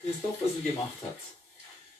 Christoffersen gemacht hat.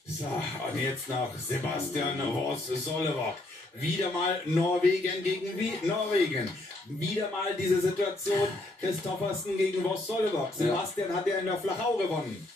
So, und jetzt noch Sebastian Ross Sollewock. Wieder mal Norwegen gegen wie Norwegen. Wieder mal diese Situation Christoffersen gegen Ross Sollewock. Sebastian hat ja in der Flachau gewonnen.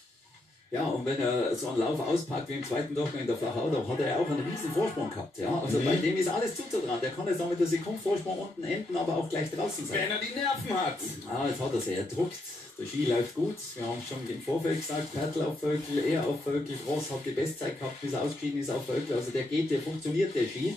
Ja, und wenn er so einen Lauf auspackt wie im zweiten Durchgang in der Flachau, da hat er ja auch einen riesen Vorsprung gehabt. Ja? Also mhm. bei dem ist alles zuzutrauen. Der kann jetzt auch mit der Sekundvorsprung unten enden, aber auch gleich draußen sein. Wenn er die Nerven hat. Ah, jetzt hat er sie. Er druckt. Der Ski läuft gut. Wir haben schon im Vorfeld gesagt, Pertl auf Vögel, er auf Vögel, Ross hat die Bestzeit gehabt, bis er ausgeschieden ist auf Vögel. Also der geht, der funktioniert, der Ski.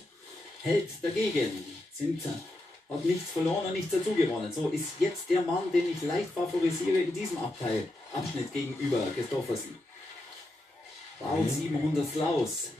Hält dagegen. Sind, hat nichts verloren und nichts dazu gewonnen. So ist jetzt der Mann, den ich leicht favorisiere in diesem Abteil, Abschnitt gegenüber Christoffersen. Baut 700 Laus.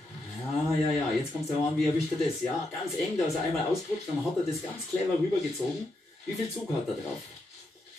Ja, ja, ja, jetzt kommt es an, wie erwischt er das? Ja, ganz eng, da ist er einmal ausgerutscht, dann hat er das ganz clever rübergezogen. Wie viel Zug hat er drauf?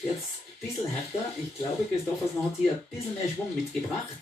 Jetzt ein bisschen härter. Ich glaube, Christoffersen hat hier ein bisschen mehr Schwung mitgebracht.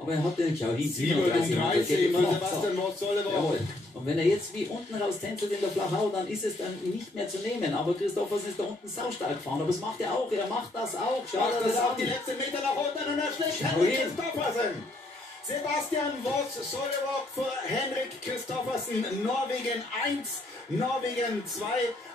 Aber er hat schau hin, 37, 37 immer noch. Sebastian Jawohl. Und wenn er jetzt wie unten raus tänzelt in der Flachau, dann ist es dann nicht mehr zu nehmen. Aber Christoffersen ist da unten saustark gefahren. Aber das macht er auch. Er macht das auch. Schau macht das, das auch. Die letzten Meter nach unten und er schlägt Henrik Christoffersen. Sebastian Voss Solevok für Henrik Christoffersen, Norwegen 1, Norwegen 2.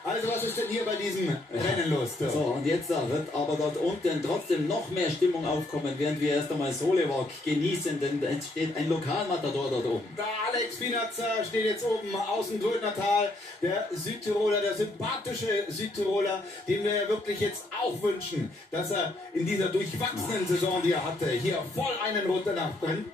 Also was ist denn hier bei diesem Rennen los? So, und jetzt wird aber dort unten trotzdem noch mehr Stimmung aufkommen, während wir erst einmal Solewok genießen, denn es steht ein Lokalmatador dort oben. Der Alex Finatzer steht jetzt oben aus dem Grödnertal, der Südtiroler, der sympathische Südtiroler, den wir wirklich jetzt auch wünschen, dass er in dieser durchwachsenen Saison, die er hatte, hier voll einen runter nachbringt.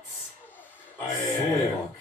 Solewok,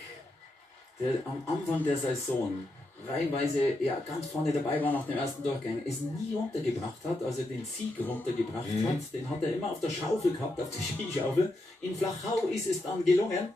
der am Anfang der Saison reihenweise ja, ganz vorne dabei war nach dem ersten Durchgang, es nie runtergebracht hat, also den Sieg runtergebracht mhm. hat, den hat er immer auf der Schaufel gehabt, auf der Skischaufel. In Flachau ist es dann gelungen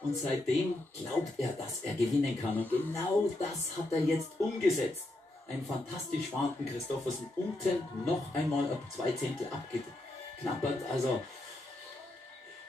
und seitdem glaubt er, dass er gewinnen kann und genau das hat er jetzt umgesetzt. Ein fantastisch fahrenden Christoffersen unten noch einmal ab zwei Zehntel abgeknappert, also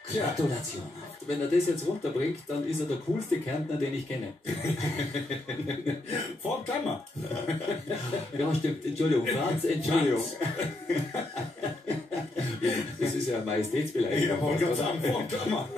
Gratulation. Wenn er das jetzt runterbringt, dann ist er der coolste Kärntner, den ich kenne. Vor Klammer. ja, stimmt. Entschuldigung. Franz, Entschuldigung. das ist ja Majestätsbeleidigung. Ja, wollte gerade sagen, vor Klammer.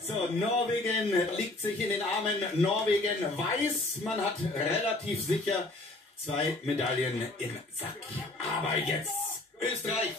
So, Norwegen liegt sich in den Armen. Norwegen weiß, man hat relativ sicher zwei Medaillen im Sack. Aber jetzt Österreich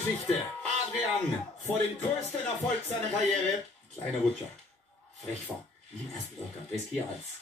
Geschichte. Adrian vor dem größten Erfolg seiner Karriere. Kleiner Rutscher. Frech fahren. Im ersten Durchgang. Riskier als.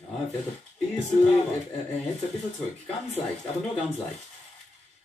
Ja, er fährt ein bisschen, er, er, er hält ein bisschen zurück. Ganz leicht, aber nur ganz leicht.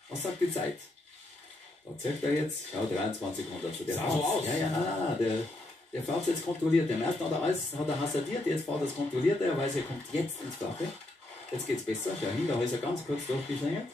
Was sagt die Zeit? Da zählt er jetzt, schau, 23 Hundertstel. Der sah so aus. Ja, ja, der, der fährt jetzt kontrolliert. Im ersten hat er alles, hat er hasardiert, jetzt fährt er es kontrolliert, er weiß, er kommt jetzt ins Flache. Jetzt geht's besser. Schau hin, da ist er ganz kurz durchgeschlängelt.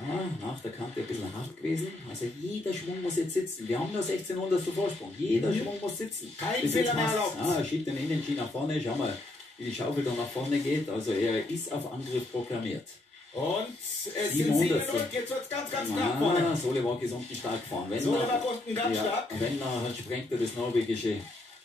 Ja, nach der Kante ein bisschen hart gewesen. Also jeder Schwung muss jetzt sitzen. Wir haben nur 1600 zu Vorsprung. Jeder mhm. Schwung muss sitzen. Kein Fehler mehr erlaubt. Ah, schiebt den Innenski nach vorne. Schau mal, wie die Schaufel da nach vorne geht. Also er ist auf Angriff programmiert. Und es sind sieben Minuten, jetzt wird es ganz, ganz knapp vorne. Solewak ist unten stark gefahren. Wenn Solewak unten ganz ja, stark. Wenn er sprengt er das norwegische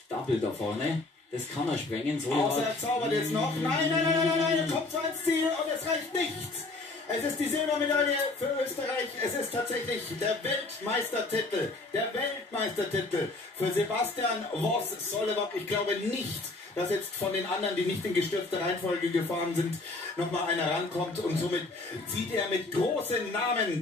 Double da vorne. Das kann er sprengen. Solewak. Außer er zaubert jetzt noch. Nein, nein, nein, nein, nein, nein, kommt zwar ins Ziel und es reicht nicht. Es ist die Silbermedaille für Österreich. Es ist tatsächlich der Weltmeistertitel. Der Weltmeistertitel für Sebastian Voss Solewak. Ich glaube nicht, dass jetzt von den anderen, die nicht in gestürzter Reihenfolge gefahren sind, nochmal einer rankommt. Und somit zieht er mit großen Namen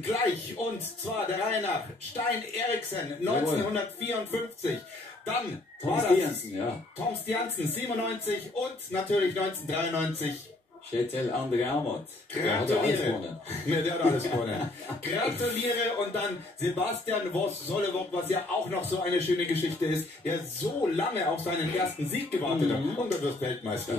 gleich. Und zwar der Reihe nach Stein Eriksen 1954. Dann Tom Stiansen, ja. Tom Stiansen 97 und natürlich 1993 Chetel André Amott. Gratuliere. Der, der hat alles gewonnen. Gratuliere und dann Sebastian Voss Sollewok, was ja auch noch so eine schöne Geschichte ist, der so lange auf seinen ersten Sieg gewartet mhm. hat und du wirst Weltmeister.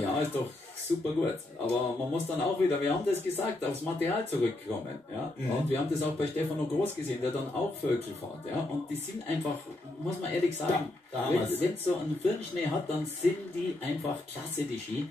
Ja, ist doch super gut. Aber man muss dann auch wieder, wir haben das gesagt, aufs Material zurückkommen. Ja? Mhm. Und wir haben das auch bei Stefano Groß gesehen, der dann auch Vögel fährt. Ja? Und die sind einfach, muss man ehrlich sagen, da, wenn es so einen Firnschnee hat, dann sind die einfach klasse, die Ski.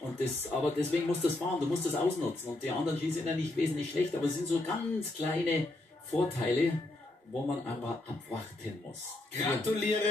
Und das, aber deswegen musst du das fahren, du musst das ausnutzen. Und die anderen Ski sind ja nicht wesentlich schlecht, aber es sind so ganz kleine Vorteile, wo man einfach abwarten muss. Gratuliere!